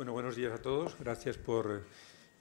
Bueno, buenos días a todos. Gracias por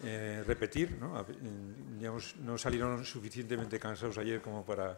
eh, repetir. ¿no? Digamos, no salieron suficientemente cansados ayer como para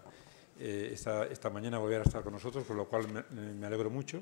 eh, esta, mañana volver a estar con nosotros, por lo cual me, me alegro mucho.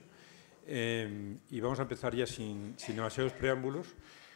Eh, y vamos a empezar ya sin, demasiados preámbulos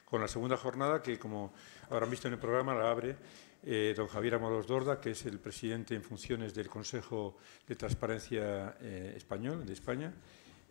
con la segunda jornada que, como habrán visto en el programa, la abre eh, don Javier Amoros Dorda, que es el presidente en funciones del Consejo de Transparencia eh, Español, de España,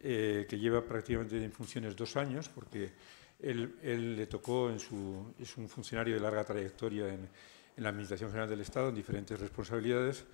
que lleva prácticamente en funciones dos años, porque él, le tocó, en su, es un funcionario de larga trayectoria en, la Administración General del Estado, en diferentes responsabilidades,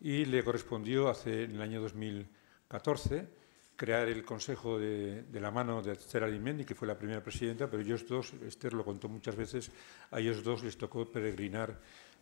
y le correspondió hace, en el año 2014 crear el consejo de, de la mano de Esther Alimendi, que fue la primera presidenta, pero ellos dos, Esther lo contó muchas veces, a ellos dos les tocó peregrinar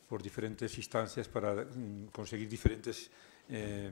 por diferentes instancias para mm, conseguir diferentes eh,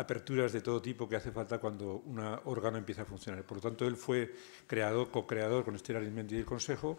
aperturas de todo tipo que hace falta cuando un órgano empieza a funcionar. Por lo tanto, él fue creador, co-creador con Esther Alimendi del Consejo,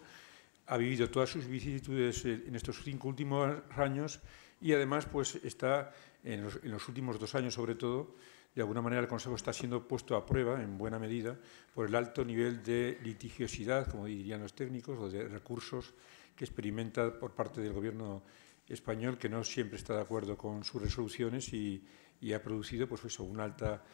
ha vivido todas sus vicisitudes en estos cinco últimos años y además pues está en los, en los últimos dos años sobre todo de alguna manera el Consejo está siendo puesto a prueba, en buena medida, por el alto nivel de litigiosidad, como dirían los técnicos, o de recursos que experimenta por parte del Gobierno español, que no siempre está de acuerdo con sus resoluciones y, y ha producido pues, eso, un alto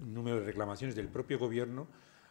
número de reclamaciones del propio Gobierno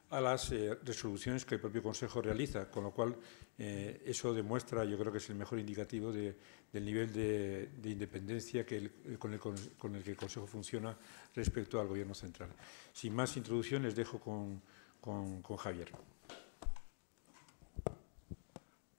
a las eh, resoluciones que el propio Consejo realiza, con lo cual eh, eso demuestra, yo creo que es el mejor indicativo de, del nivel de, de independencia que con, el, que el Consejo funciona respecto al Gobierno central. Sin más introducción, les dejo con, con, con Javier.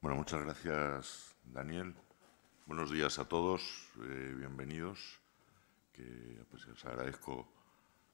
Bueno, muchas gracias, Daniel. Buenos días a todos, eh, bienvenidos. Que pues, os agradezco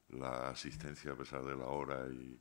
la asistencia a pesar de la hora y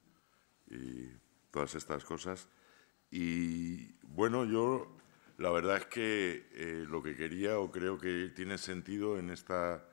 y todas estas cosas. Y bueno, yo la verdad es que eh, lo que quería o creo que tiene sentido en esta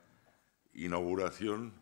inauguración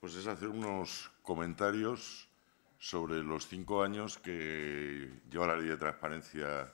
pues es hacer unos comentarios sobre los cinco años que lleva la ley de transparencia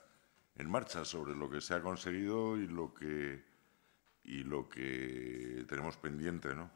en marcha, sobre lo que se ha conseguido y lo que, y lo que tenemos pendiente. ¿no?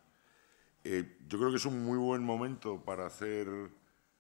Eh, yo creo que es un muy buen momento para hacer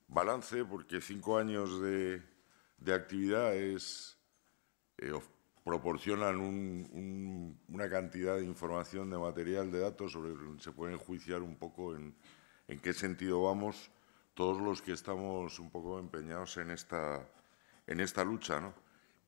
balance, porque cinco años de, de actividad es, eh, proporcionan un, un, una cantidad de información, de material, de datos, sobre se puede enjuiciar un poco en, en qué sentido vamos todos los que estamos un poco empeñados en esta, en esta lucha. ¿no?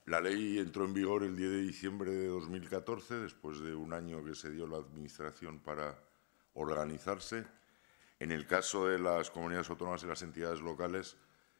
La ley entró en vigor el 10 de diciembre de 2014, después de un año que se dio la Administración para organizarse en el caso de las comunidades autónomas y las entidades locales,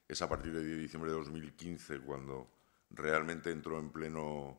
es a partir del 10 de diciembre de 2015 cuando realmente entró en pleno,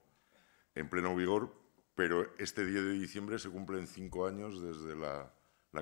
en pleno vigor, pero este 10 de diciembre se cumplen cinco años desde la,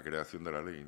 creación de la ley.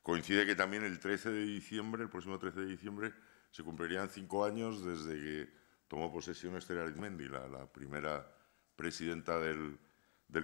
Coincide que también el 13 de diciembre, el próximo 13 de diciembre, se cumplirían cinco años desde que tomó posesión Esther Arizmendi, la, la primera presidenta del,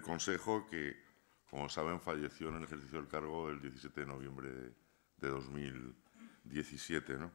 Consejo, que como saben, falleció en el ejercicio del cargo el 17 de noviembre de, de 2017. ¿no?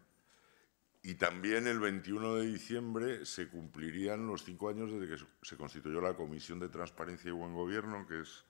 Y también el 21 de diciembre se cumplirían los cinco años desde que se constituyó la Comisión de Transparencia y Buen Gobierno, que es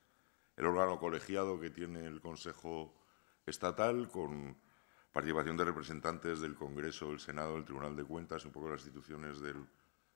el órgano colegiado que tiene el Consejo Estatal, con participación de representantes del Congreso, del Senado, del Tribunal de Cuentas un poco las instituciones del,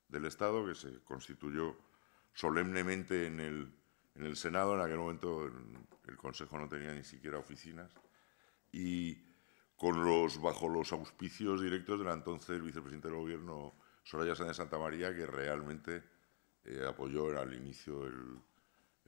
del Estado, que se constituyó solemnemente en el en el Senado, en aquel momento el Consejo no tenía ni siquiera oficinas, y con los, bajo los auspicios directos de la entonces vicepresidente del Gobierno, Soraya Sánchez de Santa María, que realmente eh, apoyó al inicio el,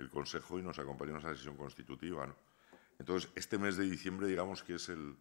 Consejo y nos acompañó en esa sesión constitutiva. Entonces, este mes de diciembre, digamos que es el,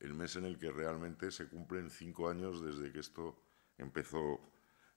el mes en el que realmente se cumplen cinco años desde que esto empezó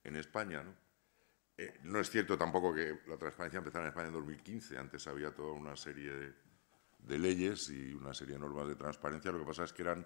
en España. ¿no? Eh, no es cierto tampoco que la transparencia empezara en España en 2015. Antes había toda una serie de, leyes y una serie de normas de transparencia. Lo que pasa es que eran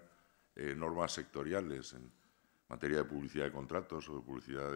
eh, normas sectoriales en materia de publicidad de contratos o de publicidad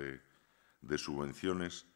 de subvenciones.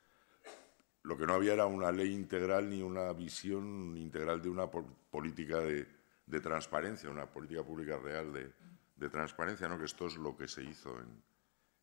Lo que no había era una ley integral ni una visión integral de una política de, de, transparencia, una política pública real de, de, transparencia, ¿no? que esto es lo que se hizo en,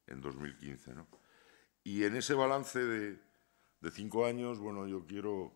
en 2015. ¿no? Y en ese balance de, de, cinco años, bueno, yo quiero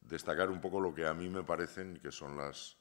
destacar un poco lo que a mí me parecen que son las,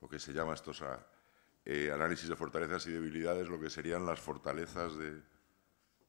lo que se llama estos eh, análisis de fortalezas y debilidades, lo que serían las fortalezas de,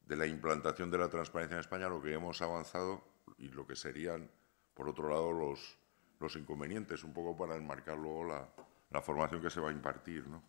de la implantación de la transparencia en España, lo que hemos avanzado y lo que serían, por otro lado, los, los inconvenientes, un poco para enmarcar luego la, la formación que se va a impartir. ¿no?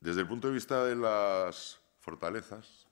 Desde el punto de vista de las fortalezas,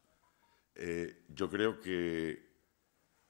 eh, yo creo que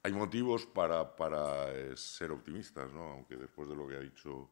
hay motivos para, para eh, ser optimistas, ¿no? aunque después de lo que ha dicho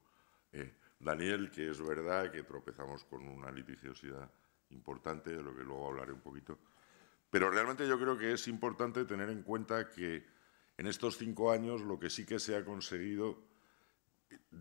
eh, Daniel, que es verdad que tropezamos con una litigiosidad importante, de lo que luego hablaré un poquito, pero realmente yo creo que es importante tener en cuenta que en estos cinco años lo que sí que se ha conseguido,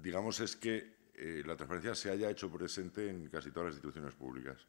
digamos, es que eh, la transparencia se haya hecho presente en casi todas las instituciones públicas.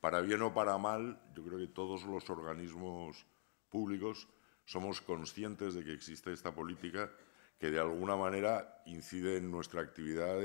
Para bien o para mal, yo creo que todos los organismos públicos somos conscientes de que existe esta política que de alguna manera incide en nuestra actividad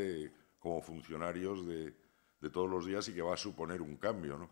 como funcionarios de, todos los días y que va a suponer un cambio.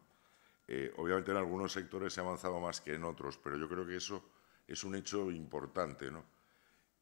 Eh, obviamente en algunos sectores se ha avanzado más que en otros, pero yo creo que eso es un hecho importante. ¿no?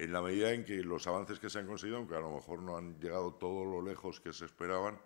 En la medida en que los avances que se han conseguido, aunque a lo mejor no han llegado todo lo lejos que se esperaban,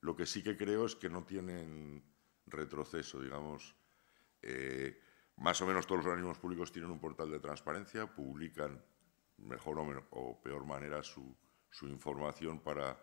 lo que sí que creo es que no tienen retroceso, digamos. Eh, más o menos todos los organismos públicos tienen un portal de transparencia, publican mejor o, peor manera su, información para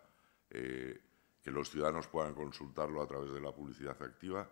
eh, que los ciudadanos puedan consultarlo a través de la publicidad activa.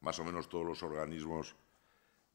Más o menos todos los organismos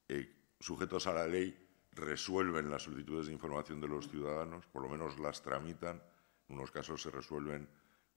eh, sujetos a la ley resuelven las solicitudes de información de los ciudadanos, por lo menos las tramitan, en unos casos se resuelven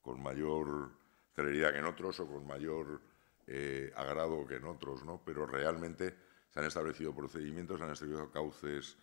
con mayor celeridad que en otros o con mayor eh, agrado que en otros, ¿no? pero realmente se han establecido procedimientos, se han establecido cauces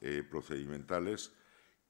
eh, procedimentales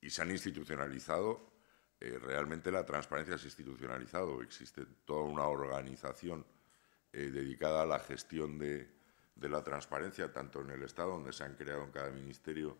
y se han institucionalizado. Eh, realmente la transparencia se ha institucionalizado, existe toda una organización dedicada a la gestión de, de la transparencia, tanto en el Estado, donde se han creado en cada ministerio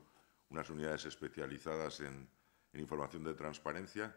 unas unidades especializadas en, información de transparencia.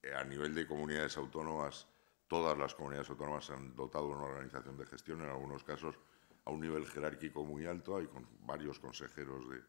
Eh, a nivel de comunidades autónomas, todas las comunidades autónomas han dotado una organización de gestión, en algunos casos a un nivel jerárquico muy alto, hay con varios consejeros de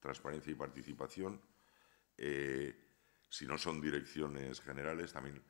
transparencia y participación. Eh, si no son direcciones generales, también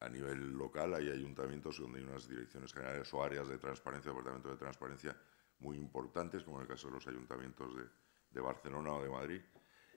a nivel local hay ayuntamientos donde hay unas direcciones generales o áreas de transparencia, departamento de transparencia muy importantes, como en el caso de los ayuntamientos de, Barcelona o de Madrid.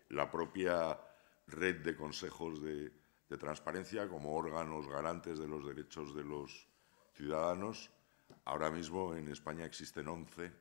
La propia red de consejos de, transparencia como órganos garantes de los derechos de los ciudadanos. Ahora mismo en España existen 11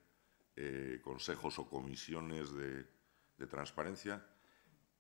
eh, consejos o comisiones de, de transparencia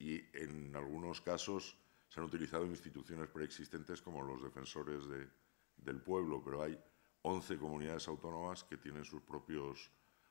y en algunos casos se han utilizado instituciones preexistentes como los defensores del pueblo, pero hay 11 comunidades autónomas que tienen sus propios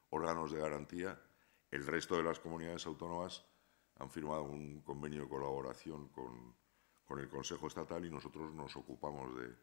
órganos de garantía. El resto de las comunidades autónomas han firmado un convenio de colaboración con, con el Consejo Estatal y nosotros nos ocupamos de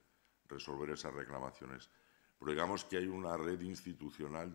resolver esas reclamaciones. Pero digamos que hay una red institucional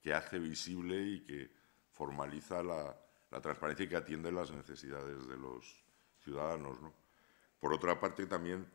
que hace visible y que formaliza la, la transparencia y que atiende las necesidades de los, Por otra parte, también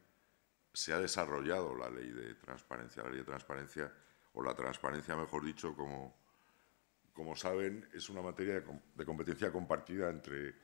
se ha desarrollado la ley de transparencia. La ley de transparencia, o la transparencia, mejor dicho, como, saben, es una materia de, competencia compartida entre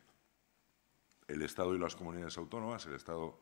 el Estado y las comunidades autónomas. El Estado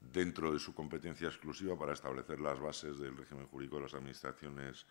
dentro de su competencia exclusiva para establecer las bases del régimen jurídico de las administraciones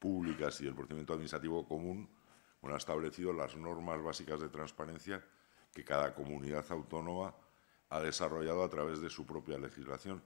públicas y el procedimiento administrativo común, ha establecido las normas básicas de transparencia que cada comunidad autónoma ha desarrollado a través de su propia legislación.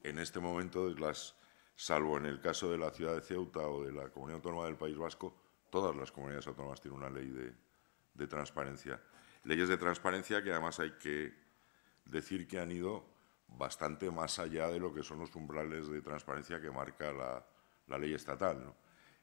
En este momento, las, salvo en el caso de la ciudad de Ceuta o de la comunidad autónoma del País Vasco, todas las comunidades autónomas tienen una ley de, transparencia. Leyes de transparencia que además hay que decir que han ido bastante más allá de lo que son los umbrales de transparencia que marca la, ley estatal.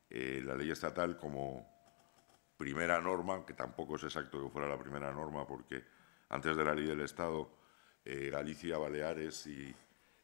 Eh, la ley estatal, como primera norma, que tampoco es exacto que fuera la primera norma, porque antes de la ley del Estado, eh, Galicia, Baleares y,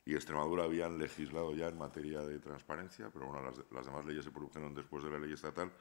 Extremadura habían legislado ya en materia de transparencia, pero bueno, las, demás leyes se produjeron después de la ley estatal,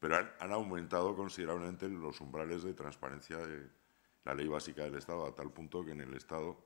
pero han, aumentado considerablemente los umbrales de transparencia de la ley básica del Estado, a tal punto que en el Estado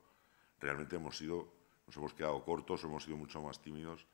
realmente hemos sido, nos hemos quedado cortos, hemos sido mucho más tímidos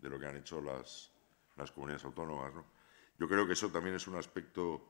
de lo que han hecho las, las comunidades autónomas. ¿no? Yo creo que eso también es un aspecto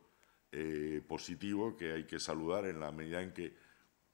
eh, positivo que hay que saludar en la medida en que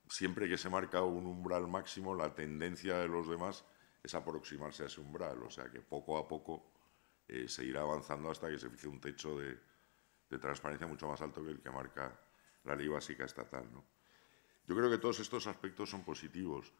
siempre que se marca un umbral máximo, la tendencia de los demás es aproximarse a ese umbral, o sea que poco a poco eh, se irá avanzando hasta que se fije un techo de, transparencia mucho más alto que el que marca la ley básica estatal. Yo creo que todos estos aspectos son positivos.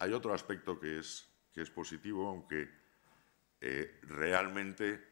Hay otro aspecto que es, positivo, aunque eh, realmente,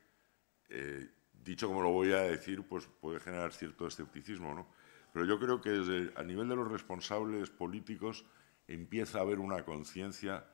dicho como lo voy a decir, pues puede generar cierto escepticismo. ¿no? Pero yo creo que desde, a nivel de los responsables políticos empieza a haber una conciencia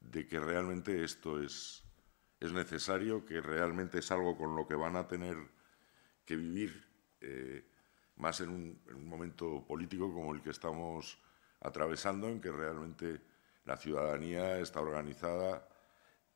de que realmente esto es, es necesario, que realmente es algo con lo que van a tener que vivir eh, más en un, momento político como el que estamos atravesando, en que realmente la ciudadanía está organizada,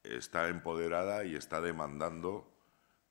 está empoderada y está demandando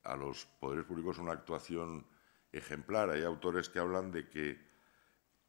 a los poderes públicos una actuación ejemplar. Hay autores que hablan de que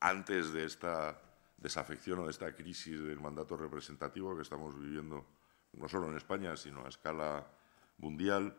antes de esta desafección o de esta crisis del mandato representativo que estamos viviendo, no solo en España, sino a escala mundial,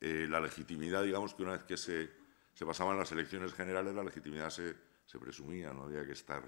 eh, la legitimidad, digamos que una vez que se, se, pasaban las elecciones generales, la legitimidad se, se presumía, no había que estar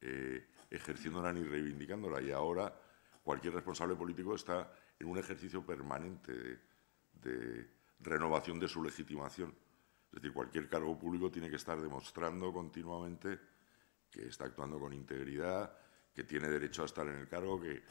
eh, ejerciéndola ni reivindicándola. Y ahora cualquier responsable político está en un ejercicio permanente de, de renovación de su legitimación. Es decir, cualquier cargo público tiene que estar demostrando continuamente que está actuando con integridad, que tiene derecho a estar en el cargo, que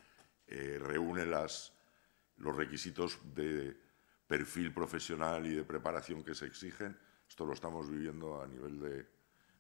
eh, reúne los requisitos de perfil profesional y de preparación que se exigen. Esto lo estamos viviendo a nivel de,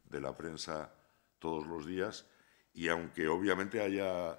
de la prensa todos los días y aunque obviamente haya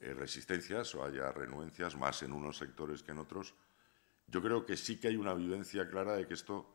eh, resistencias o haya renuencias, más en unos sectores que en otros, yo creo que sí que hay una vivencia clara de que esto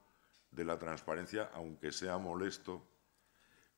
de la transparencia, aunque sea molesto,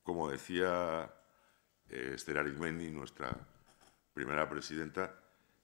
como decía eh, Esther Arizmendi, nuestra primera presidenta,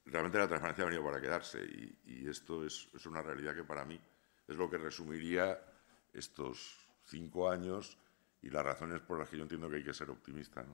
realmente la transparencia ha venido para quedarse y, esto es, una realidad que para mí es lo que resumiría estos cinco años y las razones por las que yo entiendo que hay que ser optimista.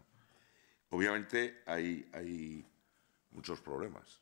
Obviamente hay, muchos problemas.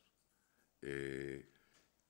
Eh,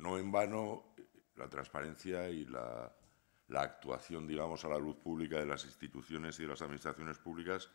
no en vano la transparencia y la actuación, digamos, a la luz pública de las instituciones y de las administraciones públicas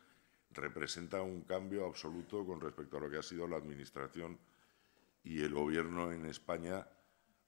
representa un cambio absoluto con respecto a lo que ha sido la Administración y el Gobierno en España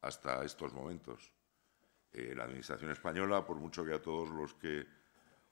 hasta estos momentos. Eh, la Administración española, por mucho que a todos los que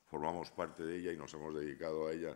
formamos parte de ella y nos hemos dedicado a ella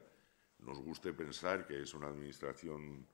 nos guste pensar que es una Administración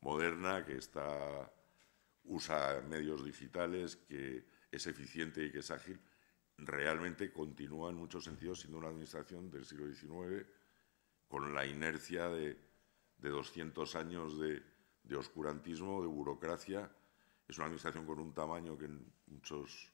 moderna, que está, usa medios digitales, que es eficiente y que es ágil, realmente continúa en muchos sentidos siendo una administración del siglo XIX con la inercia de, 200 años de, oscurantismo, de burocracia. Es una administración con un tamaño que muchos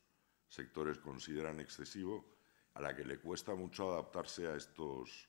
sectores consideran excesivo, a la que le cuesta mucho adaptarse a, estos,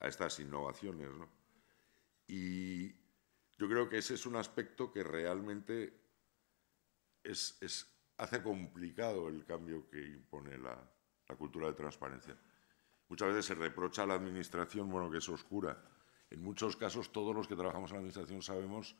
a estas innovaciones. Y yo creo que ese es un aspecto que realmente es, hace complicado el cambio que impone la, cultura de transparencia. Muchas veces se reprocha a la Administración bueno, que es oscura. En muchos casos, todos los que trabajamos en la Administración sabemos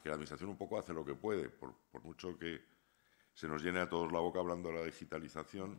que la Administración un poco hace lo que puede, por, mucho que se nos llene a todos la boca hablando de la digitalización,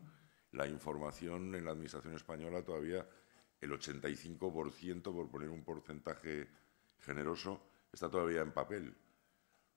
la información en la Administración española todavía el 85%, por poner un porcentaje generoso, está todavía en papel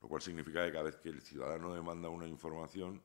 lo cual significa que cada vez que el ciudadano demanda una información,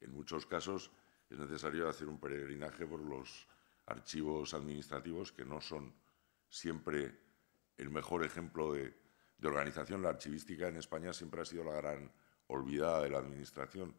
en muchos casos es necesario hacer un peregrinaje por los archivos administrativos que no son siempre el mejor ejemplo de, organización. La archivística en España siempre ha sido la gran olvidada de la Administración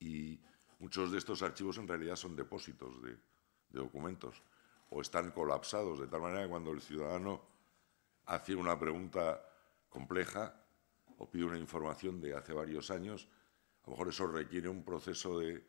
y muchos de estos archivos en realidad son depósitos de, documentos o están colapsados de tal manera que cuando el ciudadano hace una pregunta compleja o pide una información de hace varios años, a lo mejor eso requiere un proceso de,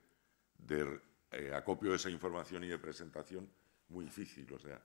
eh, acopio de esa información y de presentación muy difícil. O sea,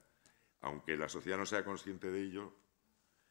aunque la sociedad no sea consciente de ello,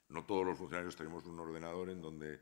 no todos los funcionarios tenemos un ordenador en donde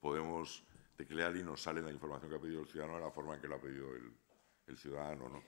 podemos teclear y nos sale la información que ha pedido el ciudadano de la forma en que la ha pedido el, ciudadano. ¿no?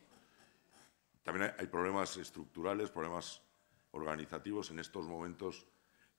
También hay problemas estructurales, problemas organizativos. En estos momentos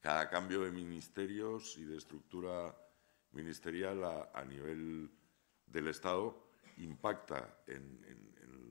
cada cambio de ministerios y de estructura ministerial a, nivel del Estado impacta en,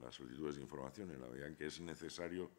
las solicitudes de información, en la medida en que es necesario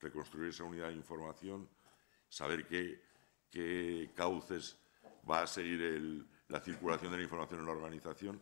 reconstruir esa unidad de información, saber qué, cauces va a seguir la circulación de la información en la organización.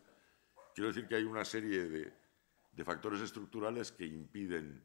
Quiero decir que hay una serie de factores estructurales que impiden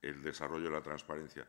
el desarrollo de la transparencia.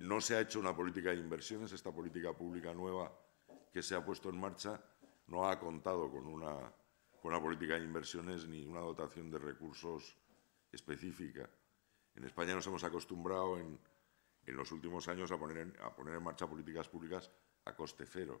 No se ha hecho una política de inversiones, esta política pública nueva que se ha puesto en marcha no ha contado con una, política de inversiones ni una dotación de recursos específica. En España nos hemos acostumbrado en, los últimos años a poner, en, marcha políticas públicas a coste cero,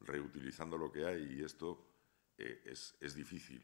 reutilizando lo que hay y esto eh, es, difícil.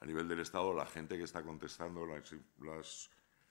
A nivel del Estado, la gente que está contestando las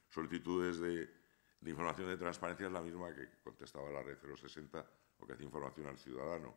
solicitudes de, de, información de transparencia es la misma que contestaba la red 060 o que hace información al ciudadano,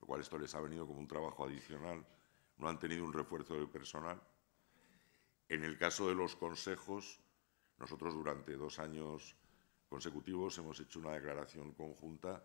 lo cual esto les ha venido como un trabajo adicional, no han tenido un refuerzo de personal. En el caso de los consejos, nosotros durante dos años consecutivos hemos hecho una declaración conjunta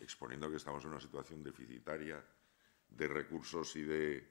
exponiendo que estamos en una situación deficitaria de recursos y de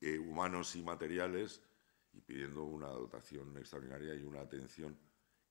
eh, humanos y materiales y pidiendo una dotación extraordinaria y una atención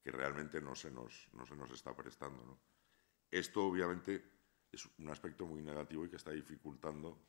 que realmente no se nos, no se nos está prestando. ¿no? Esto, obviamente, es un aspecto muy negativo y que está dificultando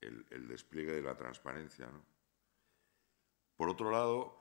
el, el despliegue de la transparencia. ¿no? Por otro lado,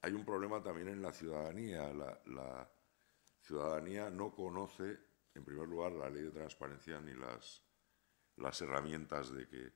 hay un problema también en la ciudadanía. La, ciudadanía no conoce, en primer lugar, la ley de transparencia ni las, las herramientas de que,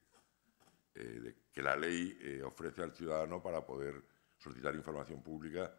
eh, que la ley eh, ofrece al ciudadano para poder solicitar información pública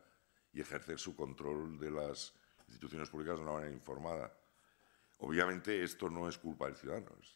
y ejercer su control de las instituciones públicas de una manera informada. Obviamente esto no es culpa del ciudadano, es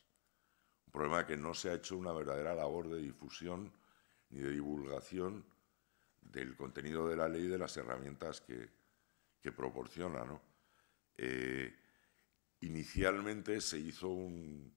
un problema que no se ha hecho una verdadera labor de difusión ni de divulgación del contenido de la ley y de las herramientas que, que proporciona. ¿no? Eh, inicialmente se hizo un,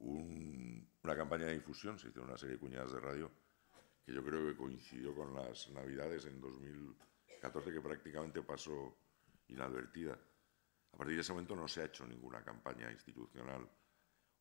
un, una campaña de difusión, se hicieron una serie de cuñadas de radio que yo creo que coincidió con las Navidades en 2014, que prácticamente pasó inadvertida. A partir de ese momento no se ha hecho ninguna campaña institucional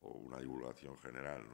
o una divulgación general.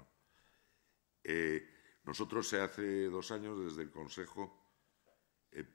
Eh, nosotros hace dos años desde el Consejo eh,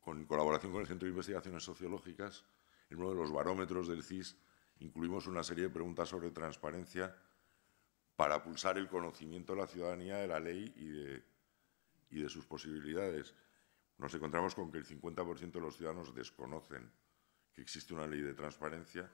con colaboración con el Centro de Investigaciones Sociológicas, en uno de los barómetros del CIS incluimos una serie de preguntas sobre transparencia para pulsar el conocimiento de la ciudadanía de la ley y de sus posibilidades. Nos encontramos con que el 50% de los ciudadanos desconocen que existe una ley de transparencia,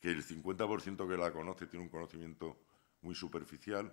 que el 50% que la conoce tiene un conocimiento muy superficial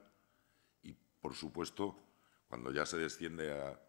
y, por supuesto, cuando ya se desciende a,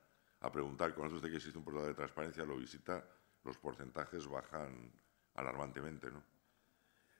a preguntar, ¿conoce usted que existe un portal de transparencia? Lo visita, los porcentajes bajan alarmantemente. ¿no?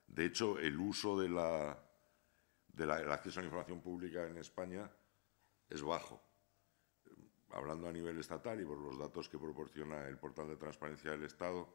De hecho, el uso de la, de la, el acceso a la información pública en España es bajo. Hablando a nivel estatal y por los datos que proporciona el portal de transparencia del Estado,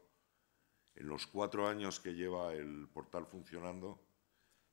en los cuatro años que lleva el portal funcionando,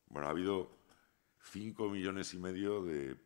bueno, ha habido cinco millones y medio de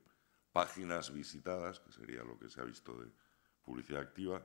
páginas visitadas, que sería lo que se ha visto de publicidad activa,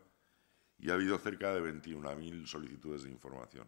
y ha habido cerca de 21.000 solicitudes de información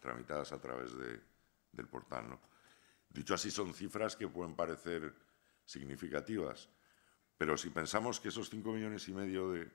tramitadas a través de, del portal. Dicho así, son cifras que pueden parecer significativas, pero si pensamos que esos 5 millones y medio de,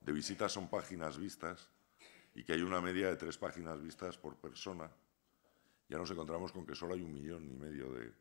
de visitas son páginas vistas y que hay una media de tres páginas vistas por persona, ya nos encontramos con que solo hay un millón y medio de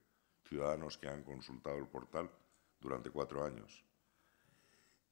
ciudadanos que han consultado el portal durante cuatro años.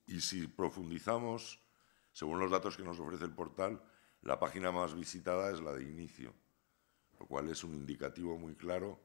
Y si profundizamos, según los datos que nos ofrece el portal, la página más visitada es la de inicio, lo cual es un indicativo muy claro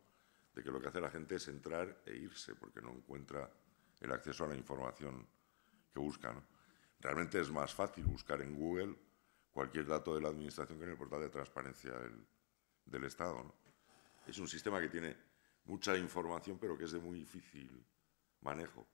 de que lo que hace la gente es entrar e irse porque no encuentra el acceso a la información que busca. ¿no? Realmente es más fácil buscar en Google cualquier dato de la Administración que en el portal de transparencia del, Estado. Es un sistema que tiene mucha información, pero que es de muy difícil manejo.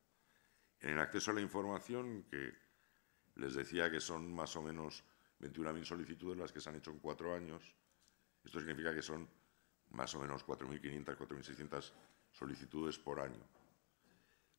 En el acceso a la información, que les decía que son más o menos 21.000 solicitudes las que se han hecho en cuatro años, esto significa que son más o menos 4.500, 4.600 solicitudes por año.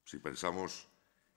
Si pensamos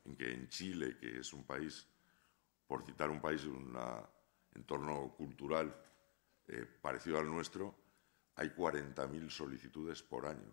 en que en Chile, que es un país, por citar un país de un entorno cultural eh, parecido al nuestro, hay 40.000 solicitudes por año.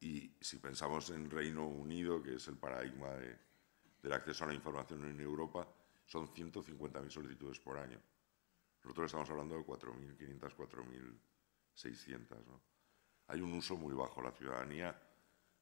Y si pensamos en Reino Unido, que es el paradigma de, del acceso a la información en Europa, son 150.000 solicitudes por año. Nosotros estamos hablando de 4.500, 4.600. ¿no? hay un uso muy bajo. La ciudadanía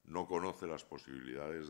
no conoce las posibilidades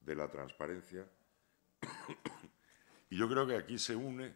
de la transparencia. y yo creo que aquí se une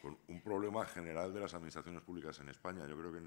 con un problema general de las administraciones públicas en España. Yo creo que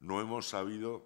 no hemos sabido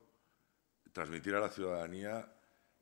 transmitir a la ciudadanía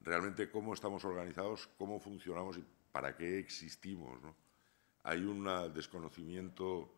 realmente cómo estamos organizados, cómo funcionamos y para qué existimos. Hay un desconocimiento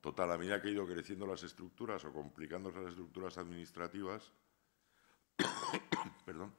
total. A medida que han ido creciendo las estructuras o complicándose las estructuras administrativas, perdón,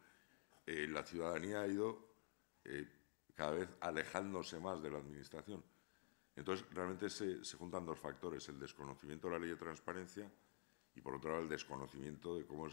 eh, la ciudadanía ha ido eh, cada vez alejándose más de la administración. Entonces, realmente se, juntan dos factores, el desconocimiento de la ley de transparencia y, por otro lado, el desconocimiento de cómo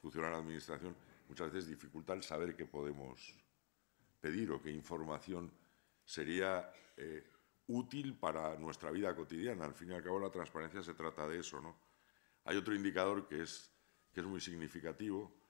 funciona la administración. Muchas veces dificulta el saber qué podemos pedir o qué información sería eh, útil para nuestra vida cotidiana. Al fin y al cabo, la transparencia se trata de eso. ¿no? Hay otro indicador que es, que es muy significativo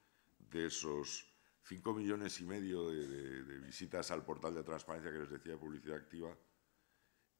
de esos 5 millones y medio de, visitas al portal de transparencia que les decía de publicidad activa.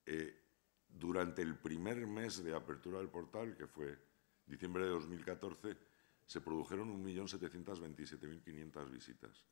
Eh, durante el primer mes de apertura del portal, que fue diciembre de 2014, se produjeron 1.727.500 visitas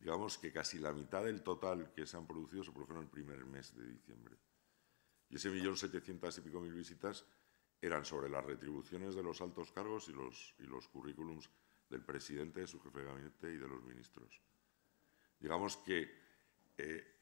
digamos que casi la mitad del total que se han producido se produjeron el primer mes de diciembre. Y ese millón setecientas y pico mil visitas eran sobre las retribuciones de los altos cargos y los, y los currículums del presidente, de su jefe de gabinete y de los ministros. Digamos que eh,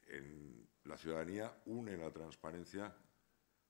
la ciudadanía une la transparencia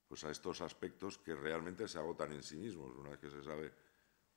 pues, a estos aspectos que realmente se agotan en sí mismos. Una vez que se sabe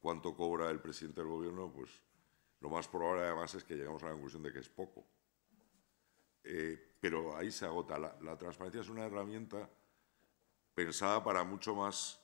cuánto cobra el presidente del gobierno, pues lo más probable además es que llegamos a la conclusión de que es poco. Eh, pero ahí se agota. La, transparencia es una herramienta pensada para mucho más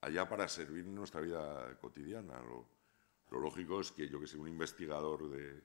allá para servir en nuestra vida cotidiana. Lógico es que yo que soy un investigador de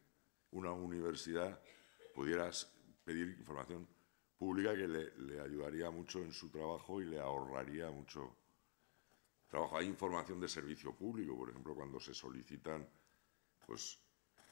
una universidad pudieras pedir información pública que le, le, ayudaría mucho en su trabajo y le ahorraría mucho trabajo. Hay información de servicio público, por ejemplo, cuando se solicitan pues,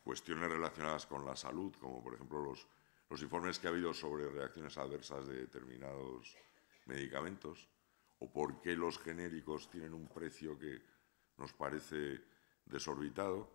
cuestiones relacionadas con la salud, como por ejemplo los, los informes que ha habido sobre reacciones adversas de determinados medicamentos, o por qué los genéricos tienen un precio que nos parece desorbitado,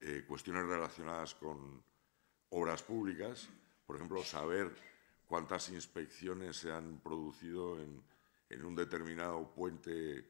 eh, cuestiones relacionadas con obras públicas, por ejemplo, saber cuántas inspecciones se han producido en, un determinado puente,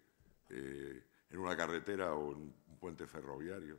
eh, en una carretera o en un puente ferroviario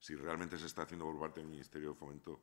si realmente se está haciendo por parte del Ministerio de Fomento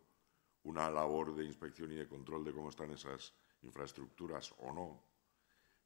una labor de inspección y de control de cómo están esas infraestructuras o no.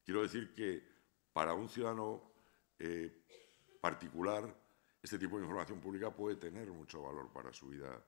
Quiero decir que para un ciudadano eh, particular, este tipo de información pública puede tener mucho valor para su vida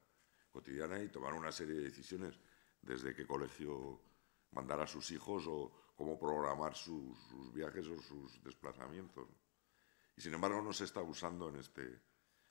cotidiana y tomar una serie de decisiones, desde qué colegio mandar a sus hijos o cómo programar sus, viajes o sus desplazamientos. Y sin embargo no se está usando en este,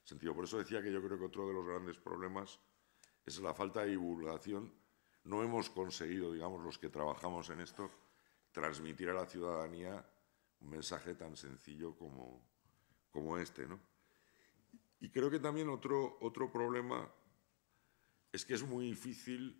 sentido. Por eso decía que yo creo que otro de los grandes problemas es la falta de divulgación. No hemos conseguido, digamos, los que trabajamos en esto, transmitir a la ciudadanía un mensaje tan sencillo como, como este. ¿no? Y creo que también otro, otro problema es que es muy difícil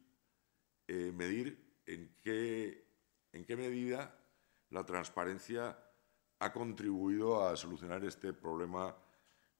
eh, medir en qué, en qué medida la transparencia ha contribuido a solucionar este problema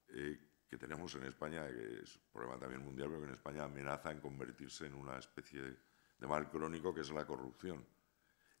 eh, que tenemos en España, que es un problema también mundial, pero que en España amenaza en convertirse en una especie de, mal crónico, que es la corrupción.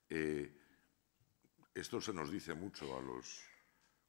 Eh, esto se nos dice mucho a los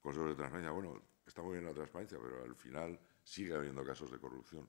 consejos de transparencia. Bueno, está muy bien la transparencia, pero al final sigue habiendo casos de corrupción.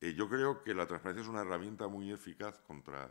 Eh, yo creo que la transparencia es una herramienta muy eficaz contra,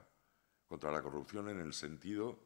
contra la corrupción en el sentido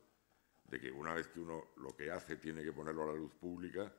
de que una vez que uno lo que hace tiene que ponerlo a la luz pública,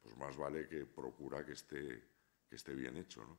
pues más vale que procura que esté que esté bien hecho. ¿no?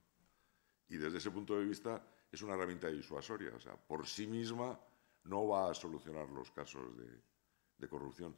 Y desde ese punto de vista es una herramienta disuasoria, o sea, por sí misma no va a solucionar los casos de, de corrupción,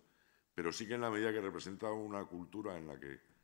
pero sí que en la medida que representa una cultura en la que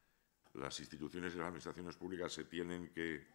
las instituciones y las administraciones públicas se tienen que,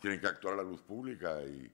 tienen que actuar a la luz pública y,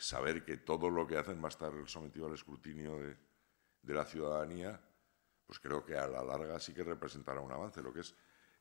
saber que todo lo que hacen va a estar sometido al escrutinio de, de, la ciudadanía, pues creo que a la larga sí que representará un avance. Lo que es,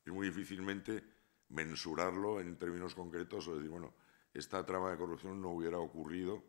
es muy difícilmente mensurarlo en términos concretos o decir, bueno, esta trama de corrupción no hubiera ocurrido,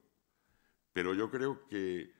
pero yo creo que,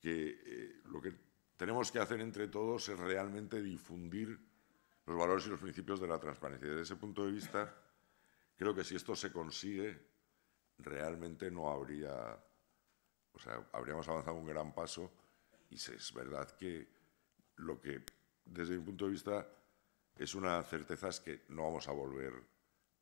que eh, lo que tenemos que hacer entre todos es realmente difundir los valores y los principios de la transparencia. Desde ese punto de vista, creo que si esto se consigue, realmente no habría, o sea, habríamos avanzado un gran paso y es verdad que lo que, desde mi punto de vista, es una certeza es que no vamos a volver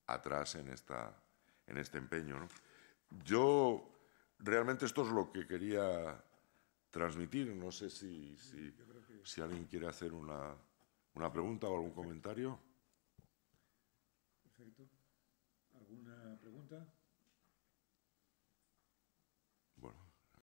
atrás en, esta, en este empeño. Yo, realmente esto es lo que quería transmitir. No sé si, si, si alguien quiere hacer una, una pregunta o algún comentario.